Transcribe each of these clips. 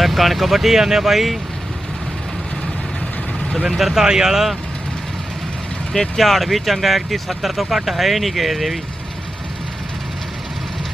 ਲੈ ਕਣਕ ਵੱਢੀ ਜਾਂਦੇ ਆ ਬਾਈ। ਦਵਿੰਦਰ ਧਾਲੀ ਵਾਲਾ ਤੇ ਝਾੜ ਵੀ ਚੰਗਾ ਐਕਟੀ 70 ਤੋਂ ਘੱਟ ਹੈ ਨਹੀਂ ਕਿਸੇ ਦੇ ਵੀ।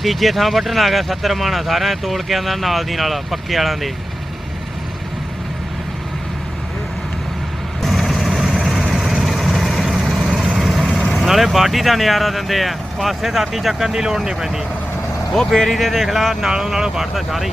ਤੀਜੇ ਥਾਂ ਵੱਢਣ ਆ ਗਿਆ 70 ਮਾਣਾ ਸਾਰਿਆਂ ਦੇ ਤੋਲ ਕੇ ਆਂਦਾ ਨਾਲ ਦੀ ਨਾਲ ਪੱਕੇ ਵਾਲਾਂ ਦੇ। ਨਾਲੇ ਬਾਡੀ ਦਾ ਨਜ਼ਾਰਾ ਦਿੰਦੇ ਆ, ਪਾਸੇ ਦਾਤੀ ਚੱਕਣ ਦੀ ਲੋੜ ਨਹੀਂ ਪੈਂਦੀ। ਉਹ ਬੇਰੀ ਦੇ ਦੇਖ ਲਾ, ਨਾਲੋਂ ਨਾਲੋਂ ਵੱਢਦਾ ਸਾਰੇ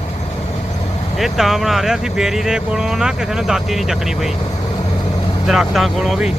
ਇਹ ਤਾਂ ਬਣਾ ਰਿਹਾ ਸੀ ਬੇਰੀ ਦੇ ਕੋਲੋਂ ਨਾ, ਕਿਸੇ ਨੂੰ ਦਾਤੀ ਨਹੀਂ ਚੱਕਣੀ ਪਈ। ਦਰਖਤਾਂ ਕੋਲੋਂ ਵੀ।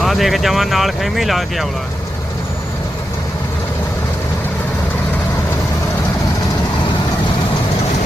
ਆਹ ਦੇਖ ਜਮਾਂ ਨਾਲ ਖੈਮੀ ਲਾ ਕੇ ਆਉਣਾ।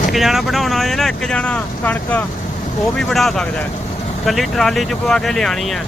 ਇੱਕ ਜਾਣਾ ਬਣਾਉਣਾ ਵਾਲੇ ਨਾ, ਇੱਕ ਜਾਣਾ ਕਣਕ, ਉਹ ਵੀ ਵਧਾ ਸਕਦਾ। ਹੈ। ਕੱਲੀ ਟਰਾਲੀ ਚ ਪਵਾ ਕੇ ਲਿਆਣੀ ਹੈ।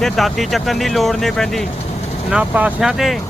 ਤੇ ਦਾਤੀ ਚੱਕਣ ਦੀ ਲੋੜ ਨਹੀਂ ਪੈਂਦੀ। ਨਾ ਪਾਸਿਆਂ ਤੇ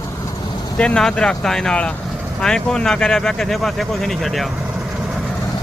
ਤੇ ਨਾ ਦਰਖਤਾਂ ਦੇ ਨਾਲ। ਐਂ ਕੋ ਨਾ ਕਰਿਆ ਪਿਆ, ਕਿਸੇ ਪਾਸੇ ਕੁਝ ਨਹੀਂ ਛੱਡਿਆ।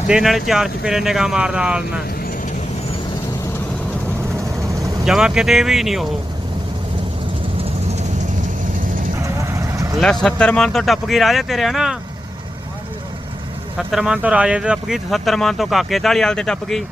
ਤੇ ਨਾਲੇ ਚਾਰ ਚਪੇਰੇ ਨਿਗਾਹ ਮਾਰਦਾ ਹਾਲ ਨਾ ਜਮਾ ਕਿਤੇ ਵੀ ਨਹੀਂ ਉਹ। ਲੈ 70 ਮਨ ਤੋਂ ਟੱਪ ਗਈ ਰਾਜੇ ਤੇਰੇ, ਹਨਾ? 70 ਮਨ ਤੋਂ ਰਾਜੇ ਤੇ ਟੱਪ ਗਈ, ਤੇ 70 ਮਨ ਤੋਂ ਕਾਕੇ ਢਾਲੀ ਵਾਲ ਤੇ ਟੱਪ ਗਈ।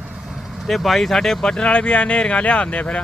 ਤੇ ਬਾਈ ਸਾਡੇ ਵੱਢਣ ਵਾਲੇ ਵੀ ਆ ਨੇਰੀਆਂ ਲਿਆਉਂਦੇ ਫਿਰ।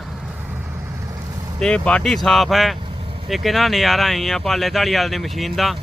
ਤੇ ਬਾਡੀ ਸਾਫ਼ ਹੈ, ਇੱਕ ਇਹਨਾਂ ਨਜ਼ਾਰਾ ਆਈ ਆ, ਪਾਲੇ ਢਾਲੀ ਵਾਲ ਦੀ ਮਸ਼ੀਨ ਦਾ।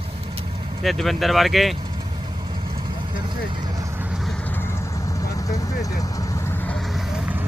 ਤੇ ਦਵਿੰਦਰ ਵਰਗੇ।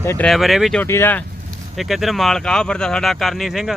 ਤੇ ਡਰਾਈਵਰ ਇਹ ਵੀ ਚੋਟੀ ਦਾ ਹੈ। ਇੱਕ ਮਾਲਕ ਆ ਫਿਰਦਾ ਸਾਡਾ ਕਰਨੀ ਸਿੰਘ।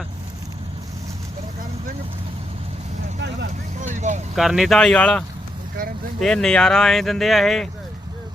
ਕਰਨੀ ਢਾਲੀ ਵਾਲਾ ਤੇ ਨਜ਼ਾਰਾ ਐ ਦਿੰਦੇ ਆ ਇਹ,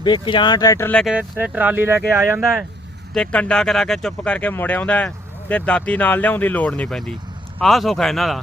ਵੀ ਇੱਕ ਜਾਣਾ ਟਰੈਕਟਰ ਲੈ ਕੇ ਤੇ ਟਰਾਲੀ ਲੈ ਕੇ ਆ ਜਾਂਦਾ ਹੈ ਤੇ ਕੰਡਾ ਕਰਾ ਕੇ ਚੁੱਪ ਕਰਕੇ ਮੁੜ ਆਉਂਦਾ ਤੇ ਦਾਤੀ ਨਾਲ ਲਿਆਉਣ ਦੀ ਲੋੜ ਨਹੀਂ ਪੈਂਦੀ। ਆਹ ਸੁੱਖ ਹੈ ਇਹਨਾਂ ਦਾ।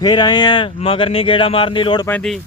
ਫਿਰ ਆਏ ਆ, ਮਗਰ ਨਹੀਂ ਗੇੜਾ ਮਾਰਨ ਦੀ ਲੋੜ ਪੈਂਦੀ।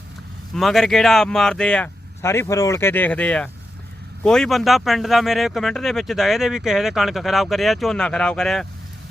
ਮਗਰ ਕਿਹੜਾ ਆਪ ਮਾਰਦੇ ਆ? ਸਾਰੀ ਫਰੋਲ ਕੇ ਦੇਖਦੇ ਆ। ਕੋਈ ਬੰਦਾ ਪਿੰਡ ਦਾ ਮੇਰੇ ਕਮੈਂਟ ਦੇ ਵਿੱਚ ਦਏ ਦੇ ਵੀ ਕਿਸੇ ਦੇ ਕਣਕ ਖਰਾਬ ਕਰਿਆ, ਝੋਨਾ ਖਰਾਬ ਕਰਿਆ,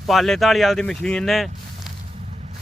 ਪਾਲੇ ਢਾਲੀ ਵਾਲ ਦੀ ਮਸ਼ੀਨ ਨੇ।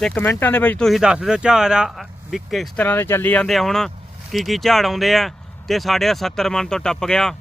ਤੇ ਕਮੈਂਟਾਂ ਦੇ ਵਿੱਚ ਤੁਸੀਂ ਦੱਸ ਦਿਓ ਝਾੜ ਆ, ਵੀ ਕਿਸ ਤਰ੍ਹਾਂ ਦੇ ਚੱਲੀ ਜਾਂਦੇ ਆ ਹੁਣ, ਕੀ ਕੀ ਝਾੜ ਆਉਂਦੇ ਆ। ਤੇ ਸਾਡੇ 70 ਮਨ ਤੋਂ ਟੱਪ ਗਿਆ।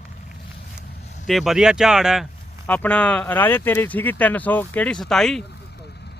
ਤੇ ਵਧੀਆ ਝਾੜ ਹੈ ਆਪਣਾ ਰਾਜੇ ਤੇਰੀ ਸੀਗੀ 300 ਕਿਹੜੀ 27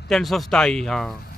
327 ਹਾਂ।